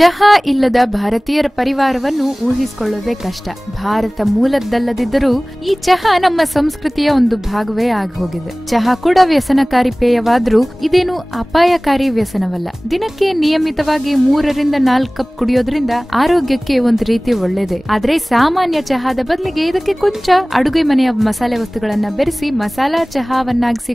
ಚಹಾ ಇಲ್ಲದ ಭಾರತೀಯರ ಪರಿವಾರವನ್ನು ಊಹಿಸಿಕೊಳ್ಳುವುದೇ ಕಷ್ಟ. ಭಾರತ ಮೂಲದ್ದಲ್ಲದಿದ್ದರೂ ಈ ಚಹಾ ನಮ್ಮ ಸಂಸ್ಕೃತಿಯ ಒಂದು ಭಾಗವೇ ಆಗಿ ಹೋಗಿದೆ ಚಹಾ ಕೂಡ ವ್ಯಸನಕಾರಿ ಪೇಯವಾದ್ರೂ ಇದೇನು ಅಪಾಯಕಾರಿ ವ್ಯಸನವಲ್ಲ. ದಿನಕ್ಕೆ ನಿಯಮಿತವಾಗಿ ಮೂರರಿಂದ ನಾಲ್ಕು ಕಪ್ ಕುಡಿಯೋದ್ರಿಂದ ಆರೋಗ್ಯಕ್ಕೆ ಒಂದು ರೀತಿ ಒಳ್ಳೇದೆ. ಆದ್ರೆ ಸಾಮಾನ್ಯ ಚಹಾದ ಬದಲಿಗೆ ಇದಕ್ಕೆ ಕೊಂಚ ಅಡುಗೆ ಮನೆಯ ಮಸಾಲೆ ವಸ್ತುಗಳನ್ನ ಬೆರೆಸಿ ಮಸಾಲಾ ಚಹಾವನ್ನಾಗಿಸಿ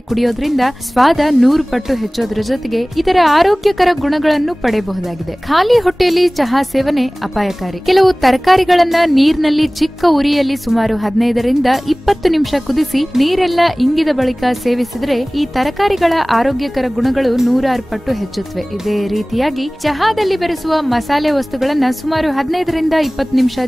ಕುಡಿಯೋದ್ರಿಂದ ಸ್ವಾದ ನೂರು ಪಟ್ಟು ಹೆಚ್ಚೋದ್ರ ಜೊತೆಗೆ ಇದರ ಆರೋಗ್ಯಕರ ಗುಣಗಳನ್ನು ಪಡೆಯಬಹುದಾಗಿದೆ. ಖಾಲಿ ಹೊಟ್ಟೆಯಲ್ಲಿ ಚಹಾ ಸೇವನೆ ಅಪಾಯಕಾರಿ. ಕೆಲವು ತರಕಾರಿಗಳನ್ನ ನೀರಿನಲ್ಲಿ ಚಿಕ್ಕ ಉರಿಯಲ್ಲಿ ಸುಮಾರು ಹದಿನೈದರಿಂದ ಇಪ್ಪತ್ತು ನಿಮಿಷ ಕುದಿಸಿ ನೀರೆಲ್ಲ ಇಂಗಿದ ಬಳಿಕ ಸೇವಿಸಿದ್ರೆ ಈ ತರಕಾರಿಗಳ ಆರೋಗ್ಯಕರ ಗುಣಗಳು ನೂರಾರು ಪಟ್ಟು ಹೆಚ್ಚುತ್ತವೆ. ಇದೇ ರೀತಿಯಾಗಿ ಚಹಾದಲ್ಲಿ ಬೆರೆಸುವ ಮಸಾಲೆ ವಸ್ತುಗಳನ್ನ ಸುಮಾರು ಹದಿನೈದರಿಂದ ಇಪ್ಪತ್ತು ನಿಮಿಷ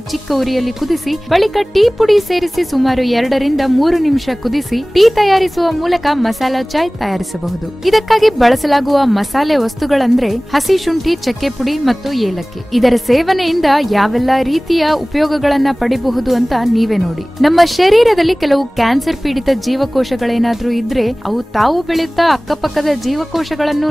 ಚಿಕ್ಕ ಉರಿಯಲ್ಲಿ ಕುದಿಸಿ, ಬಳಿಕ ಟೀ ಪುಡಿ ಸೇರಿಸಿ ಸುಮಾರು ಎರಡರಿಂದ ಮೂರು ನಿಮಿಷ ಕುದಿಸಿ, ಟೀ ತಯಾರಿಸುವ ಮೂಲಕ ಮಸಾಲಾ ಚಾಯ್ ತಯಾರಿಸಬಹುದು. ಇದಕ್ಕಾಗಿ ಬಳಸಲಾಗುವ ಮಸಾಲೆ ವಸ್ತುಗಳಂದ್ರೆ ಹಸಿ ಶುಂಠಿ, ಚಕ್ಕೆ ಪುಡಿ ಮತ್ತು ಏಲಕ್ಕಿ. ಇದರ ಸೇವನೆಯಿಂದ ಯಾವೆಲ್ಲ ರೀತಿಯ ಉಪಯೋಗಗಳನ್ನ ಪಡೆಯಬಹುದು ಅಂತ ನೀವೇ ನೋಡಿ. ನಮ್ಮ ಶರೀರದಲ್ಲಿ ಕೆಲವು ಕ್ಯಾನ್ಸರ್ ಪೀಡಿತ ಜೀವಕೋಶಗಳೇನಾದ್ರೂ ಇದ್ರೆ ಅವು ತಾವು ಬೆಳೆದ ಅಕ್ಕಪಕ್ಕದ ಜೀವಕೋಶಗಳನ್ನು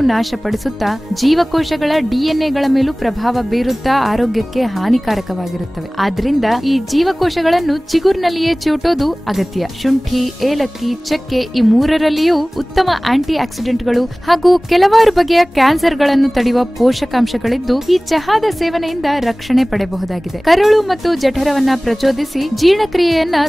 ನಾಶಪಡಿಸುತ್ತಾ ಜೀವಕೋಶಗಳ ಡಿಎನ್ಎಗಳ ಮೇಲೂ ಪ್ರಭಾವ ಬೀರುತ್ತಾ ಆರೋಗ್ಯಕ್ಕೆ ಹಾನಿಕಾರಕವಾಗಿರುತ್ತವೆ. ಆದ್ರಿಂದ ಈ ಜೀವಕೋಶಗಳನ್ನು ಚಿಗುರಿನಲ್ಲಿಯೇ ಚಿವುಟೋದು ಅಗತ್ಯ. ಶುಂಠಿ, ಏಲಕ್ಕಿ, ಚಕ್ಕೆ ಈ ಮೂರರಲ್ಲಿಯೂ ಉತ್ತಮ ಆಂಟಿ ಆಕ್ಸಿಡೆಂಟ್ಗಳು ಹಾಗೂ ಕೆಲವಾರು ಬಗೆಯ ಕ್ಯಾನ್ಸರ್ಗಳನ್ನು ತಡೆಯುವ ಪೋಷಕಾಂಶಗಳಿದ್ದು ಈ ಚಹಾದ ಸೇವನೆಯಿಂದ ರಕ್ಷಣೆ ಪಡೆಯಬಹುದಾಗಿದೆ. ಕರುಳು ಮತ್ತು ಜಠರವನ್ನ ಪ್ರಚೋದಿಸಿ ಜೀರ್ಣಕ್ರಿಯೆಯನ್ನ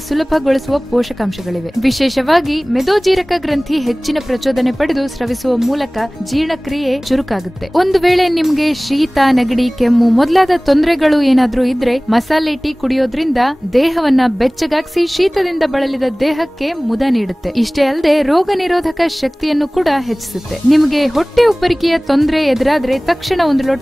ಸುಲಭಗೊಳಿಸುವ ಪೋಷಕಾಂಶಗಳಿವೆ. ವಿಶೇಷವಾಗಿ ಮೆದೋಜೀರಕ ಗ್ರಂಥಿ ಹೆಚ್ಚಿನ ಪ್ರಚೋದನೆ ಪಡೆದು ಸ್ರವಿಸುವ ಮೂಲಕ ಜೀರ್ಣಕ್ರಿಯೆ ಚುರುಕಾಗುತ್ತೆ. ಒಂದು ವೇಳೆ ನಿಮ್ಗೆ ಶೀತ, ನೆಗಡಿ, ಕೆಮ್ಮು ಮೊದಲಾದ ತೊಂದರೆಗಳು ಏನಾದ್ರೂ ಇದ್ರೆ ಮಸಾಲೆ ಟೀ ಕುಡಿಯೋದ್ರಿಂದ ದೇಹವನ್ನ ಬೆಚ್ಚಗಾಗಿಸಿ ಶೀತದಿಂದ ಬಳಲಿದ ದೇಹಕ್ಕೆ ಮುದ ನೀಡುತ್ತೆ. ಇಷ್ಟೇ ಅಲ್ಲದೆ ರೋಗ ನಿರೋಧಕ ಶಕ್ತಿಯನ್ನು ಕೂಡ ಹೆಚ್ಚಿಸುತ್ತೆ. ನಿಮಗೆ ಹೊಟ್ಟೆ ಉಬ್ಬರಿಕೆಯ ತೊಂದರೆ ಎದುರಾದ್ರೆ ತಕ್ಷಣ ಒಂದು ಲೋಟ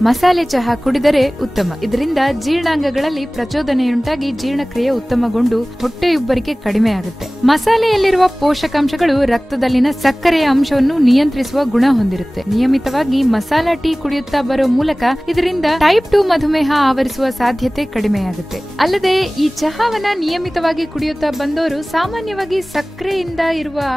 ಮಸಾಲೆ ಚಹಾ ಕುಡಿದರೆ ಉತ್ತಮ. ಇದರಿಂದ ಜೀರ್ಣಾಂಗಗಳಲ್ಲಿ ಪ್ರಚೋದನೆಯುಂಟಾಗಿ ಜೀರ್ಣಕ್ರಿಯೆ ಉತ್ತಮಗೊಂಡು ಹೊಟ್ಟೆ ಉಬ್ಬರಿಕೆ ಕಡಿಮೆ ಆಗುತ್ತೆ. ಮಸಾಲೆಯಲ್ಲಿರುವ ಪೋಷಕಾಂಶಗಳು ರಕ್ತದಲ್ಲಿನ ಸಕ್ಕರೆಯ ಅಂಶವನ್ನು ನಿಯಂತ್ರಿಸುವ ಗುಣ ಹೊಂದಿರುತ್ತೆ. ನಿಯಮಿತವಾಗಿ ಮಸಾಲಾ ಟೀ ಕುಡಿಯುತ್ತಾ ಬರೋ ಮೂಲಕ ಇದರಿಂದ ಟೈಪ್ ಟು ಮಧುಮೇಹ ಆವರಿಸುವ ಸಾಧ್ಯತೆ ಕಡಿಮೆಯಾಗುತ್ತೆ. ಅಲ್ಲದೆ ಈ ಚಹಾವನ್ನ ನಿಯಮಿತವಾಗಿ ಕುಡಿಯುತ್ತಾ ಬಂದವರು ಸಾಮಾನ್ಯವಾಗಿ ಸಕ್ಕರೆಯಿಂದ ಇರುವ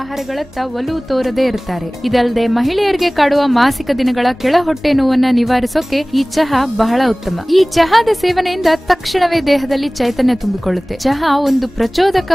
ಆಹಾರಗಳತ್ತ ಒಲವು ತೋರದೇ ಇರುತ್ತಾರೆ ಇದಲ್ಲದೆ ಮಹಿಳೆಯರಿಗೆ ಕಾಡುವ ಮಾಸಿಕ ದಿನಗಳ ಕೆಳ ಹೊಟ್ಟೆ ನೋವನ್ನ ನಿವಾರಿಸೋಕೆ ಈ ಚಹಾ ಬಹಳ ಉತ್ತಮ. ಈ ಚಹಾದ ಸೇವನೆಯಿಂದ ತಕ್ಷಣವೇ ದೇಹದಲ್ಲಿ ಚೈತನ್ಯ ತುಂಬಿಕೊಳ್ಳುತ್ತೆ. ಚಹಾ ಒಂದು ಪ್ರಚೋದಕ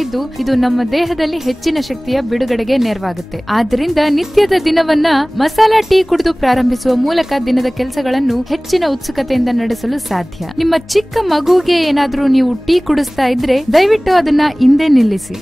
ಪೇಯವಾಗಿದ್ದು ಇದು ನಮ್ಮ ದೇಹದಲ್ಲಿ ಹೆಚ್ಚಿನ ಶಕ್ತಿಯ ಬಿಡುಗಡೆಗೆ ನೆರವಾಗುತ್ತೆ. ಆದ್ದರಿಂದ ನಿತ್ಯದ ದಿನವನ್ನ ಮಸಾಲಾ ಟೀ ಕುಡಿದು ಪ್ರಾರಂಭಿಸುವ ಮೂಲಕ ದಿನದ ಕೆಲಸಗಳನ್ನು ಹೆಚ್ಚಿನ ಉತ್ಸುಕತೆಯಿಂದ ನಡೆಸಲು ಸಾಧ್ಯ. ನಿಮ್ಮ ಚಿಕ್ಕ ಮಗುಗೆ ಏನಾದ್ರೂ ನೀವು ಟೀ ಕುಡಿಸ್ತಾ ಇದ್ರೆ ದಯವಿಟ್ಟು ಅದನ್ನ ಹಿಂದೆ ನಿಲ್ಲಿಸಿ.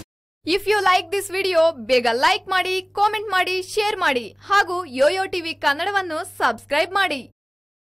If you like this video ಬೇಗ ಲೈಕ್ ಮಾಡಿ ಕಾಮೆಂಟ್ ಮಾಡಿ ಶೇರ್ ಮಾಡಿ ಹಾಗೂ ಯೋಯೋ ಟಿವಿ ಕನ್ನಡವನ್ನು ಸಬ್ಸ್ಕ್ರೈಬ್ ಮಾಡಿ.